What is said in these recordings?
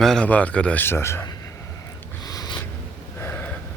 Merhaba arkadaşlar.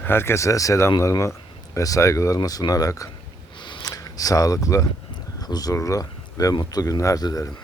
Herkese selamlarımı ve saygılarımı sunarak sağlıklı, huzurlu ve mutlu günler dilerim.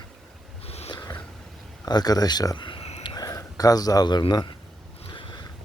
Arkadaşlar, Kaz Dağları'nı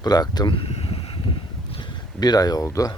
bıraktım. Bir ay oldu.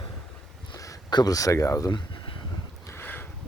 Kıbrıs'a geldim.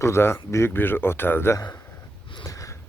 Burada büyük bir otelde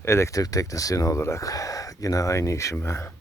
elektrik teknisyeni olarak yine aynı işime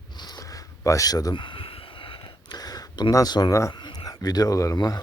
başladım. Bundan sonra videolarımı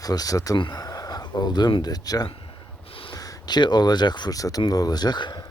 fırsatım olduğu müddetçe ki olacak fırsatım da olacak.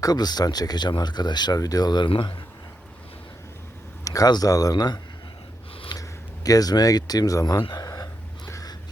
Kıbrıs'tan çekeceğim arkadaşlar videolarımı. Kaz Dağları'na gezmeye gittiğim zaman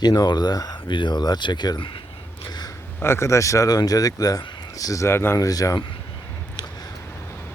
yine orada videolar çekerim. Arkadaşlar öncelikle sizlerden ricam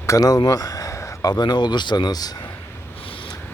kanalıma abone olursanız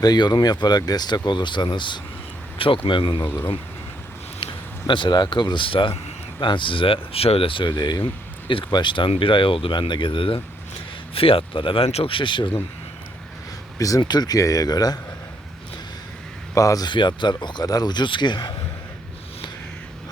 ve yorum yaparak destek olursanız çok memnun olurum. Mesela Kıbrıs'ta ben size şöyle söyleyeyim. İlk baştan bir ay oldu ben de gezeli. Fiyatlara ben çok şaşırdım. Bizim Türkiye'ye göre bazı fiyatlar o kadar ucuz ki.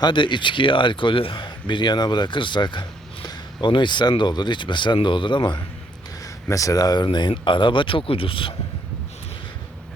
Hadi içkiyi, alkolü bir yana bırakırsak onu içsen de olur, içmesen de olur ama mesela örneğin araba çok ucuz.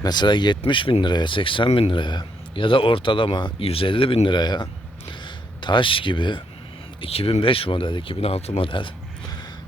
Mesela 70 bin liraya, 80 bin liraya ya da ortalama 150 bin liraya taş gibi 2005 model, 2006 model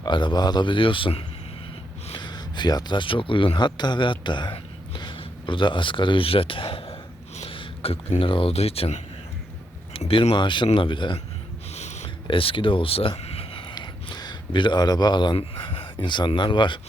araba alabiliyorsun. Fiyatlar çok uygun. Hatta ve hatta burada asgari ücret 40 bin lira olduğu için bir maaşınla bile eski de olsa bir araba alan insanlar var.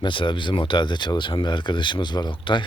Mesela bizim otelde çalışan bir arkadaşımız var Oktay.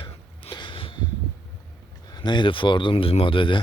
Neydi Ford'un bir modeli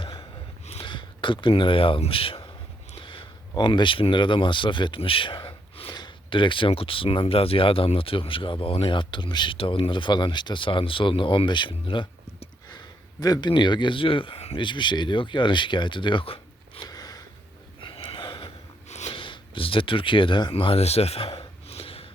40 bin liraya almış. 15 bin lira da masraf etmiş. Direksiyon kutusundan biraz yağ damlatıyormuş galiba. Onu yaptırmış işte onları falan işte sağını solunu 15 bin lira. Ve biniyor geziyor. Hiçbir şey de yok yani şikayeti de yok. Bizde Türkiye'de maalesef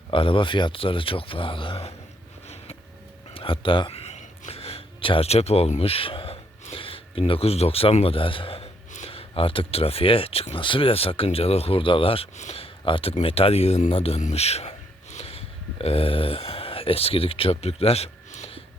araba fiyatları çok pahalı. Hatta çerçöp olmuş. 1990 model. Artık trafiğe çıkması bile sakıncalı hurdalar. Artık metal yığınına dönmüş. Ee, eskilik çöplükler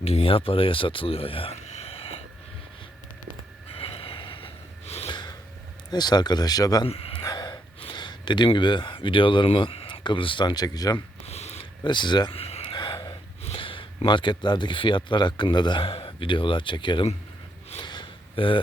dünya paraya satılıyor ya. Neyse arkadaşlar ben dediğim gibi videolarımı Kıbrıs'tan çekeceğim. Ve size marketlerdeki fiyatlar hakkında da videolar çekerim. Ve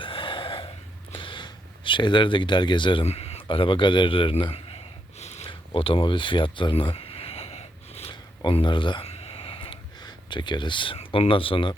şeyleri de gider gezerim. Araba galerilerini, otomobil fiyatlarını onları da çekeriz. Ondan sonra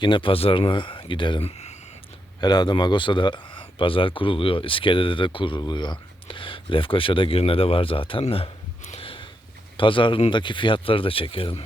yine pazarına giderim. Herhalde Magosa'da pazar kuruluyor. İskele'de de kuruluyor. Lefkoşa'da Girne'de var zaten de. Pazarındaki fiyatları da çekerim.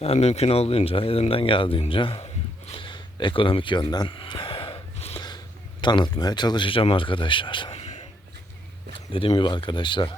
Yani mümkün olduğunca, elimden geldiğince ekonomik yönden tanıtmaya çalışacağım arkadaşlar. Dediğim gibi arkadaşlar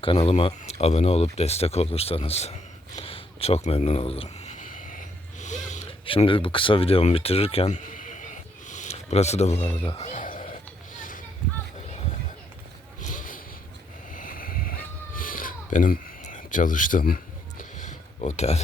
kanalıma abone olup destek olursanız çok memnun olurum. Şimdi bu kısa videomu bitirirken burası da bu arada benim çalıştığım otel.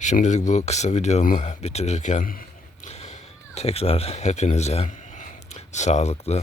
Şimdilik bu kısa videomu bitirirken tekrar hepinize sağlıklı,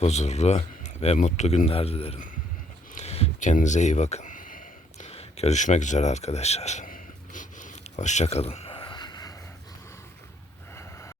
huzurlu ve mutlu günler dilerim. Kendinize iyi bakın. Görüşmek üzere arkadaşlar. Hoşçakalın.